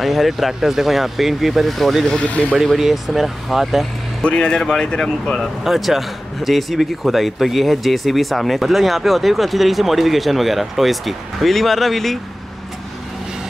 आणि हरे ट्रैक्टर्स देखो यहाँ पे इनके ऊपर ट्रॉली देखो कितनी बड़ी बड़ी है इससे मेरा हाथ है। पूरी नज़र बाड़ी तेरा मुँह पड़ा अच्छा जेसीबी की खुदाई तो ये है जेसीबी सामने। मतलब यहाँ पे होते हैं अच्छी तरीके से मॉडिफिकेशन वगैरह टॉयज की। व्हीली मारना व्हीली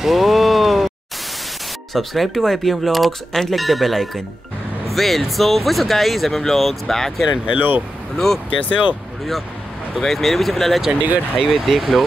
ओ। Subscribe to YPM vlogs and click the bell icon. Well so what's up guys? YPM vlogs back here and hello. Hello कैसे हो? बढ़िया। तो गाइस मेरे पीछे फ़िलहाल है चंडीगढ़ हाईवे देख लो।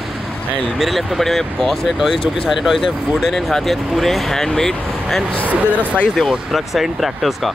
एंड मेरे लेफ़्ट में पड़े हुए बहुत सारे टॉयज जो कि सारे टॉयज हैं वुडन एंड साथ ही पूरे हैंडमेड एंड सीधे ज़रा साइज़ देखो ट्रक्स एंड ट्रैक्टर्स का।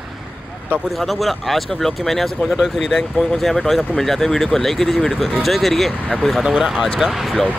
तो आपको दिखाता हूँ पूरा आज का ब्लॉग कि मैंने यहाँ से कौन सा टॉय खरीदा है कौन कौन से यहाँ पे टॉयज आपको मिल जाते हैं वीडियो को लाइक कीजिए वीडियो को एंजॉय करिए। आपको दिखाता हूँ पूरा आज का ब्लॉग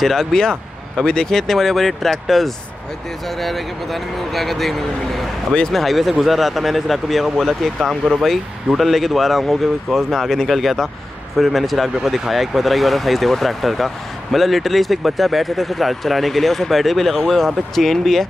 चिराग भैया, कभी देखे इतने बड़े बड़े ट्रैक्टर्स कि को देखने को अभी इसमें हाईवे से गुजर रहा था, मैंने चिराग भैया को बोला कि एक काम करो भाई यूटर्न लेके दोबारा आऊँगा क्योंकि बिकॉज़ मैं आगे निकल गया था। फिर मैंने चिराग भैया को दिखाया, एक पता ये वाला साइज़ देखो ट्रैक्टर का। मतलब लिटरली इस पर एक बच्चा बैठ सकता है उसको चलाने के लिए, उसमें बैटरी भी लगा हुआ है, वहाँ पर चेन भी है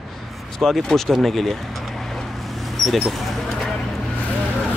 उसको आगे पुश करने के लिए। ये देखो।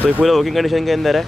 तो ये पूरा वर्किंग कंडीशन के अंदर है।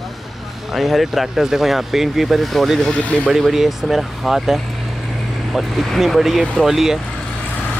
और हरे ट्रैक्टर्स देखो यहाँ पे, इनके ऊपर ट्रॉली देखो कितनी बड़ी बड़ी है, इससे मेरा हाथ है। और इतनी बड़ी ये ट्रॉली है,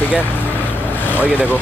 ठीक है? और ये देखो,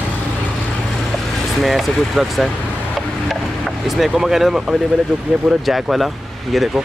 इसमें ऐसे कुछ ट्रक्स हैं। इसमें एको मैकेनिज्म अवेलेबल है जो कि है पूरा जैक वाला, ये देखो।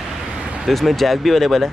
तो इसमें जैक भी अवेलेबल है।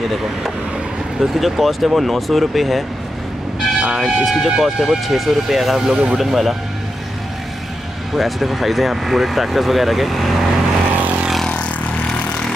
ये देखो। तो इसकी जो कॉस्ट है वो नौ सौ रुपये है। एंड इसकी जो कॉस्ट है वो छः सौ रुपये अगर आप लोग वुडन वाला। वो ऐसे देखो साइज़ है यहाँ पे, पूरे ट्रैक्टर्स वगैरह के।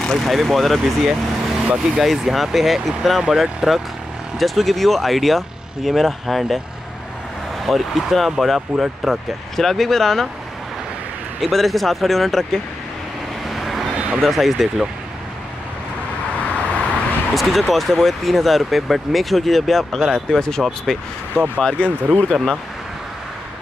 भाई हाईवे बहुत ज़्यादा बिज़ी है। बाकी गाइज़ यहाँ पे है इतना बड़ा truck just to give you idea ये मेरा हैंड है। और इतना बड़ा पूरा ट्रक है। चिराग भी एक बार आना। एक बार इसके साथ खड़े होना ट्रक के। अब ज़रा साइज़ देख लो। इसकी जो कॉस्ट है वो है तीन हज़ार रुपये बट मेक श्योर कि जब भी आप अगर आते हो ऐसे शॉप्स पे तो आप बार्गेन ज़रूर करना।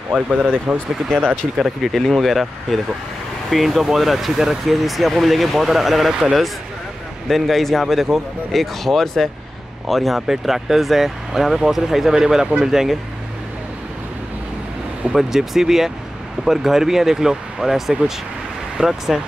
और एक बार ज़रा देखना, इसमें कितनी ज़्यादा अच्छी कर रखी डिटेलिंग वगैरह। ये देखो पेंट तो बहुत ज़्यादा अच्छी कर रखी है। इसकी आपको मिल जाएँगे बहुत ज़्यादा अलग अलग कलर्स देन गाइज़ यहाँ पे देखो, एक हॉर्स है और यहाँ पे ट्रैक्टर्स हैं और यहाँ पे बहुत सारे साइज़ अवेलेबल आपको मिल जाएँगे। ऊपर जिप्सी भी है ऊपर घर भी है देख लो और ऐसे कुछ ट्रक्स हैं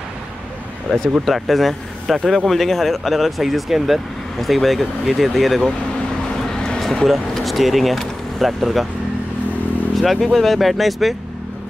और ऐसे कुछ ट्रैक्टर्स हैं। ट्रैक्टर भी आपको मिल जाएँगे हर अलग अलग साइज़ के अंदर। जैसे कि भाई ये जे- ये देखो इसमें पूरा स्टेयरिंग है ट्रैक्टर का। चिराग भी कोई बैठना इस पर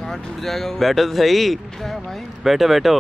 टूट जाएगा वो? बैठो तो सही। भाई। बैठो बैठो।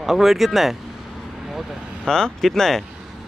आपको वेट कितना है? हाँ। कितना है?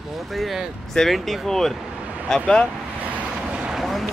बहुत ही है। सेवेंटी फोर आपका?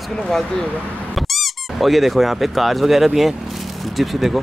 किलो फालतू होगा। और ये देखो यहाँ पे कार्स वगैरह भी हैं। जिप्सी देखो।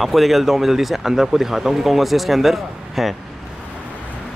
आपको लेके चलता हूँ मैं जल्दी से अंदर आपको दिखाता हूँ कि कौन कौन से इसके अंदर हैं।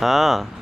हाँ।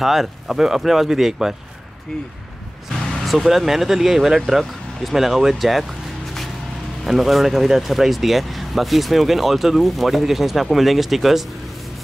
थार अपने अपने पास भी दे एक बार। ठीक। सो फ़िलहाल मैंने तो लिया ये वाला ट्रक इसमें लगा हुआ है जैक एंड को उन्होंने काफ़ी अच्छा प्राइस दिया है। बाकी इसमें you can also do modification इसमें आपको मिल जाएँगे स्टिकर्स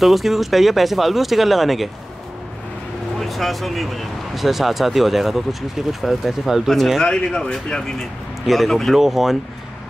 तो उसके भी कुछ पैसे पैसे फालतू स्टिकर लगाने के? कुछ सात सौ में हो जाएगा। इससे साथ साथ ही हो जाएगा तो कुछ उसके कुछ पैसे फालतू नहीं है। अच्छा, है ये देखो ब्लो हॉर्न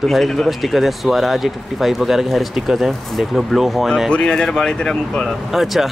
तो सारे इनके पास स्टिकर हैं स्वराज एक फिफ्टी फाइव वगैरह के सारे स्टिकर्स हैं देख लो ब्लो हॉर्न हाँ, है। पूरी नज़र बाड़ी तेरा मुँह पड़ा अच्छा।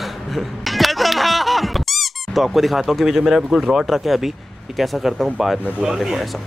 तो आपको दिखाता हूँ कि जो मेरा बिल्कुल रॉ ट्रक है अभी ये कैसा करता हूँ बाद में पूरा देखो ऐसा।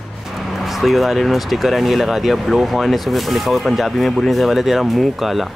तो ये वाले इन्होंने स्टिकर एंड ये लगा दिया ब्लो हॉर्न इसमें लिखा हुआ पंजाबी में बुरी नज़र वाले तेरा मुँह काला।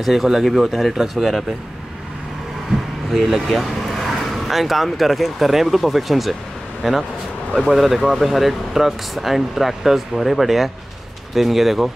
ऐसे देखो लगे भी होते हैं हरे ट्रक्स वगैरह पे। तो ये लग गया। एंड काम कर रखे कर रहे हैं बिल्कुल परफेक्शन से है ना? और एक बार ज़रा देखो वहाँ पे हरे ट्रक्स एंड ट्रैक्टर्स भरे पड़े हैं। देन ये देखो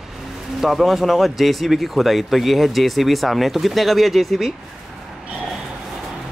तो आप लोगों ने सुना होगा जेसीबी की खुदाई तो ये है जेसीबी सामने। तो कितने का भी है जेसीबी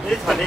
ये साढ़े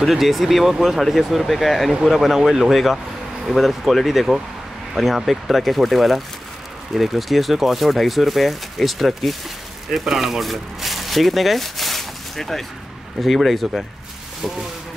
तो जो जेसीबी है वो पूरा साढ़े छः सौ रुपये का है यानी पूरा बना हुआ है लोहे का। एक बार इसकी क्वालिटी देखो और यहाँ पे एक ट्रक है छोटे वाला। ये देखो उसकी जो कॉस्ट है वो ढाई सौ रुपये है इस ट्रक की। ये पुराना मॉडल है। ये कितने का है? ये ढाई सौ। अच्छा ढाई सौ का है। ओके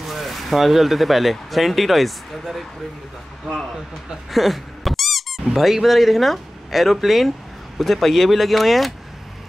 हाँ जो चलते थे पहले। सेंटी टॉयज़ हाँ। भाई बता ये देखना एरोप्लेन उसमें पहिए भी लगे हुए हैं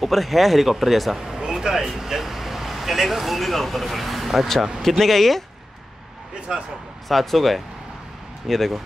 ऊपर है हेलीकॉप्टर जैसा। घूमता है चलेगा घूमेगा ऊपर ऊपर। अच्छा कितने का है ये? सात सौ का। सात सौ का है। ये देखो।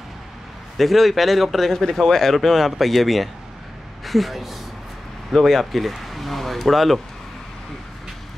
देख रहे हो पहले हेलीकॉप्टर देखा इस पर लिखा हुआ है एरोप्लेन और यहाँ पे पहिए भी हैं। लो भाई आपके लिए। भाई। उड़ा लो।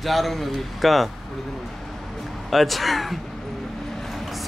जा रहा हूँ मैं भी। कहाँ? अच्छा।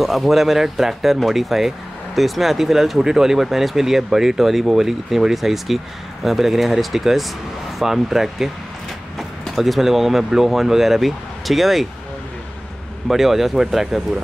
सो अब हो रहा है मेरा ट्रैक्टर मॉडिफाई तो इसमें आती फ़िलहाल छोटी ट्रॉली बट मैंने इसमें लिया है बड़ी ट्रॉली वो वाली इतनी बड़ी साइज़ की। यहाँ पे लग रहे हैं हरे स्टिकर्स फार्म ट्रैक के। और इसमें लगाऊँगा मैं ब्लो हॉर्न वगैरह भी। ठीक है भाई? बढ़िया हो जाएगा उसके बाद ट्रैक्टर पूरा।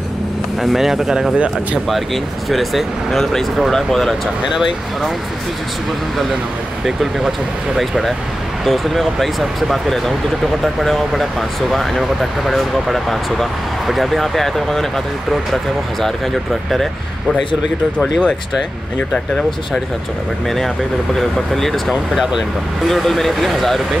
एंड मैंने यहाँ पे करा काफ़ी अच्छा बार्गेन इसकी वजह से। मेरा तो प्राइस का है बहुत ज़्यादा अच्छा। है ना भाई? अराउंड फिफ्टी सिक्सटी परसेंट कर लेना भाई। बिल्कुल मेरे को अच्छा अच्छा प्राइस पड़ा है। तो उसमें को प्राइस आपसे बात कर लेता हूँ। तो जो टोको ट्रक पड़ेगा वो पड़ा पाँच सौ का। एंड मेरे को ट्रैक्टर पड़ेगा उनको पड़ा पाँच सौ का। बट जब यहाँ पे आया तो उन्होंने कहा था जो ट्रक है, वो हज़ार का है, जो ट्रैक्टर है, वो ढाई सौ रुपये की ट्रक ट्रॉली है, वो एक्स्ट्रा है। एंड जो ट्रैक्टर है, वो सिर्फ़ साढ़े सात सौ का बट मैंने यहाँ पे लगभग लगभग कर लिया डिस्काउंट पचास परसेंट का। तो टोटल मैंने दिया हज़ार रुपये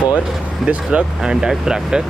for this truck and that tractor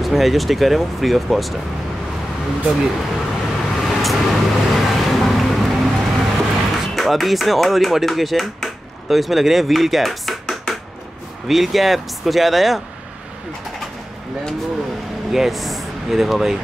इसमें है जो स्टिकर है, वो फ्री ऑफ़ कॉस्ट है। तो अभी इसमें और हो रही मॉडिफिकेशन तो इसमें लग रहे हैं व्हील कैप्स व्हील कैप्स कुछ याद आया? यस ये देखो भाई।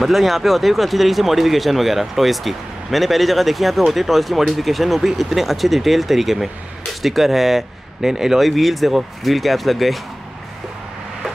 मतलब यहाँ पे होते हैं कुछ अच्छी तरीके से मॉडिफिकेशन वगैरह टॉयज़ की। मैंने पहली जगह देखी यहाँ पे होती है टॉयज़ की मॉडिफिकेशन वो भी इतने अच्छे डिटेल तरीके में। स्टिकर है देन एलॉय व्हील्स देखो व्हील कैप्स लग गए।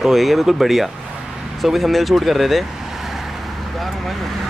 तो ये बिल्कुल बढ़िया। सो भी हमने शूट कर रहे थे।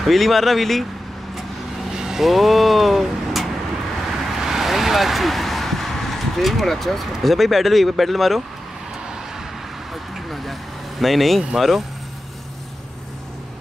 व्हीली मारना व्हीली ओ। बातचीत। बड़ा अच्छा है उसका भाई पैडल भी पैडल मारो। नहीं नहीं मारो।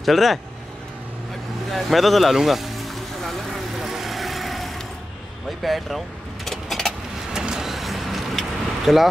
चल रहा है? मैं तो चला लूँगा। भाई बैठ रहा हूँ। चला।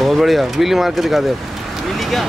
बहुत बढ़िया। व्हीली मार के दिखा दे। अब। मिली क्या?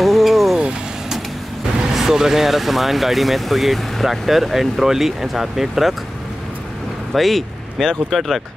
ओह। सब रखे यार सामान गाड़ी में तो ये ट्रैक्टर एंड ट्रॉली एंड साथ में ट्रक। भाई, मेरा खुद का truck.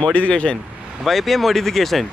Modification Y P M modification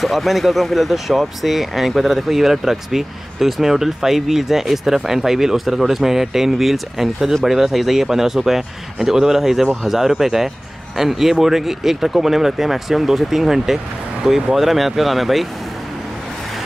so अब मैं निकल रहा हूँ फ़िलहाल तो शॉप से एंड एक बार देखो, ये वाला ट्रक्स भी। तो इसमें टोटल फाइव व्हील्स हैं, इस तरफ़ एंड फाइव व्हील उस तरफ़ इसमें है टेन व्हील्स एंड इसका जो बड़े वाला साइज़ है, ये पंद्रह सौ का है एंड जो उधर वाला साइज़ है, वो हज़ार रुपये का है। एंड ये बोल रहे हैं कि एक ट्रक को बनने में लगते हैं मैक्सिमम दो से तीन घंटे। तो ये बहुत ज़्यादा मेहनत का काम है भाई।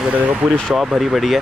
देखो, पूरी शॉप भरी पड़ी है।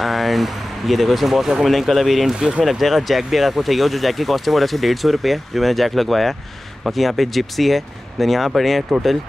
एंड ये देखो इसमें बहुत सारे को मिलेंगे कलर वेरिएंट की उसमें लग जाएगा जैक भी अगर आपको चाहिए हो जो जैक की कॉस्ट है वो अलग से डेढ़ सौ रुपये है जो मैंने जैक लगवाया है। बाकी यहाँ पे जिप्सी है देन यहाँ पड़े हैं टोटल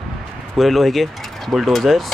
पूरे लोहे के बुलडोज़र्स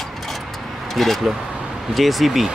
ये देख लो जेसीबी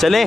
चलें।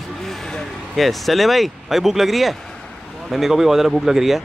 यस चले भाई। भाई भूख लग रही है? भाई मेरे को भी बहुत ज़्यादा भूख लग रही है।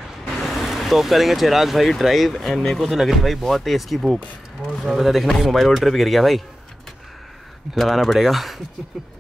तो अब करेंगे चिराग भाई ड्राइव एंड मेरे को तो लग रही है भाई बहुत तेज़ की भूख। पता देखना कि मोबाइल होल्डर भी गिर गया भाई। लगाना पड़ेगा।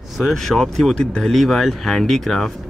सो जो शॉप थी वो थी धलीवाल हैंडी क्राफ्ट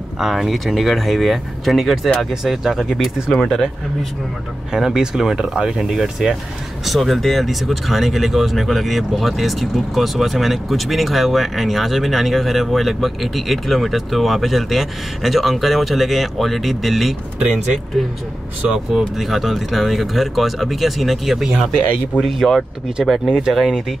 एंड ये चंडीगढ़ हाईवे है। चंडीगढ़ से आगे से जाकर के बीस तीस किलोमीटर है। बीस किलोमीटर। है ना? बीस किलोमीटर आगे चंडीगढ़ से है। सो चलते हैं जल्दी से कुछ खाने के लिए बिकॉज़ मेरे को लग रही है बहुत तेज़ की बुक और सुबह से मैंने कुछ भी नहीं खाया हुआ है एंड यहाँ से मेरी नानी का घर है वो है लगभग 88 किलोमीटर तो वहाँ पे चलते हैं। एंड जो अंकल हैं वो चले गए हैं ऑलरेडी दिल्ली ट्रेन से। ट्रेन से। सो आपको दिखाता हूँ जल्दी से नानी का घर। कॉज अभी क्या सीन है कि अभी यहाँ पे आएगी पूरी यॉट तो पीछे बैठने की जगह ही नहीं थी।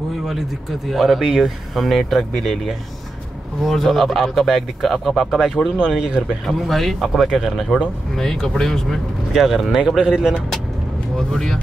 वही वाली दिक्कत है और अभी हमने ट्रक भी ले लिया है। तो अब आपका बैग दिक्कत आपका आपका बैग छोड़ दूँ नानी के घर पे? क्यों भाई? आपका बैग क्या करना है? छोड़ो। नहीं कपड़े हैं उसमें। क्या करना नए कपड़े खरीद लेना। बहुत बढ़िया।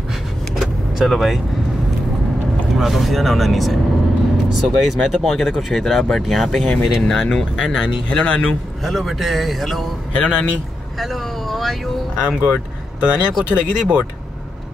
चलो भाई। हूँ सीधा नानू नानी से सो गाइस मैं तो पहुँच गया था कुरुक्षेत्रा बट यहाँ पे हैं मेरे नानू एंड नानी। हेलो नानू। हेलो बेटे हेलो हेलो नानी। Hello how are you I am good तो नानी आपको अच्छी लगी थी बोट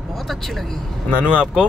बहुत अच्छी लगी। नानू आपको?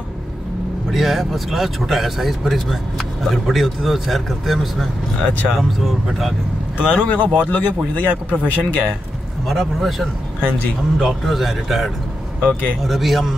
बढ़िया है फ़र्स्ट क्लास छोटा है साइज़ पर इसमें अगर बड़ी होती तो सैर करते हैं हम इसमें। अच्छा। आराम से बैठा के। तो नानू मेरे को बहुत लोग ये पूछते थे कि आपका प्रोफेशन क्या है? हमारा प्रोफेशन हाँ जी। हम डॉक्टर्स हैं रिटायर्ड ओके और अभी हम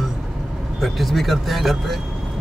प्रैक्टिस भी करते हैं घर पे।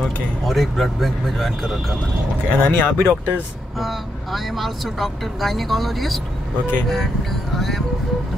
ओके और एक ब्लड बैंक में ज्वाइन कर रखा मैंने। ओके नानी आप भी doctors I am also doctor gynaecologist okay and I am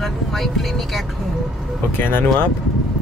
running my clinic at home okay नानू आप?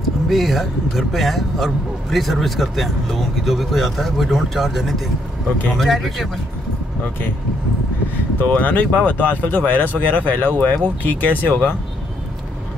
हम भी है घर पे हैं और फ्री सर्विस करते हैं लोगों की जो भी कोई आता है we don't charge anything okay okay तो नानू एक बात बताओ आजकल जो वायरस वगैरह फैला हुआ है वो ठीक कैसे होगा?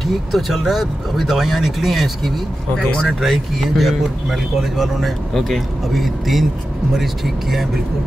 ठीक तो चल रहा है अभी दवाइयाँ निकली हैं इसकी भी Okay. लोगों ने ट्राई की है। जयपुर मेडिकल कॉलेज वालों ने। ओके अभी तीन मरीज़ ठीक किए हैं बिल्कुल।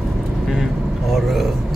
और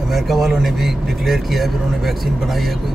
अमेरिका वालों ने भी डिक्लेयर किया है फिर उन्होंने वैक्सीन बनाई है कोई।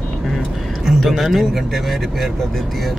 तो कि नानू तीन घंटे में रिपेयर कर देती है।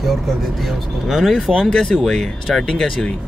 क्योर कर देती है उसको। नानू ये फॉर्म कैसे हुआ ये? स्टार्टिंग कैसे हुई?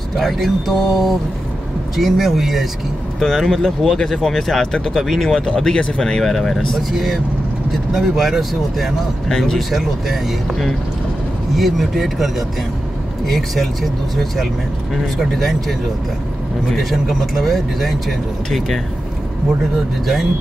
स्टार्टिंग तो चीन में हुई है इसकी। तो नानू मतलब हुआ कैसे फॉर्म जैसे आज तक तो कभी नहीं हुआ तो अभी कैसे फना ये वाला वायरस? बस ये जितना भी वायरस होते हैं ना हाँ जो भी सेल होते हैं ये हम्म, ये म्यूटेट कर जाते हैं एक सेल से दूसरे सेल में। हम्म। उसका डिज़ाइन चेंज होता है। म्यूटेशन का मतलब है डिज़ाइन चेंज होता है। ठीक है। वो तो डिज़ाइन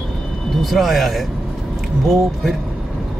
दूसरा आया है वो फिर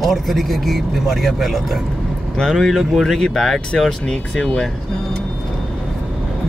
और तरीके की बीमारियाँ फैलाता है। मानो ये लोग बोल रहे हैं कि बैट से और स्नेक से हुआ है।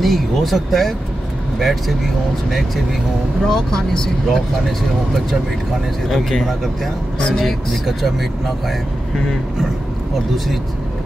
नहीं हो सकता है बैट से भी हो स्नैक से भी हो। रॉ खाने से। रॉ खाने से हो कच्चा मीट खाने से तो Okay. मना करते हैं। हाँ जी। भी कच्चा मीट ना खाएँ। हम्म, और दूसरी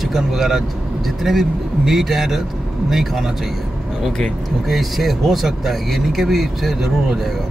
चिकन वगैरह जितने भी मीट हैं नहीं खाना चाहिए। ओके क्योंकि इससे हो सकता है। ये नहीं कि भी इससे ज़रूर हो जाएगा।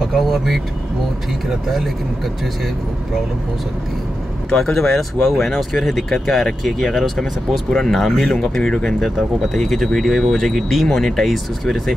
पका हुआ मीट वो ठीक रहता है लेकिन कच्चे से प्रॉब्लम हो सकती है। तो आजकल जो वायरस हुआ हुआ है ना उसकी वजह से दिक्कत क्या आ रखी है कि अगर उसका मैं सपोज़ पूरा नाम भी लूँगा अपनी वीडियो के अंदर तो आपको पता ही कि जो वीडियो है वो हो जाएगी डीमोनेटाइज तो उसकी वजह से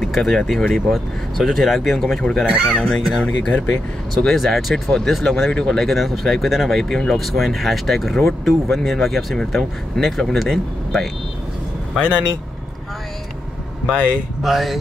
दिक्कत हो जाती है थोड़ी बहुत। सो जो चिराग भी है, उनको मैं छोड़ कर आया था ना उन्हें ना उनके घर पे। So guys that set for this blog मतलब वीडियो को लाइक कर देना सब्सक्राइब कर देना वाई पी एम ब्लॉग्स को and hashtag road to one million बाकी आपसे मिलता हूँ नेक्स्ट ब्लॉग मिलते हैं बाय बाय नानी। बाय बाय बाय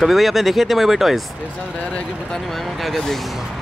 कभी भाई आपने देखे थे मेरे टॉयज तेरे साथ रह रह के पता नहीं मैं क्या क्या देख लूँगा।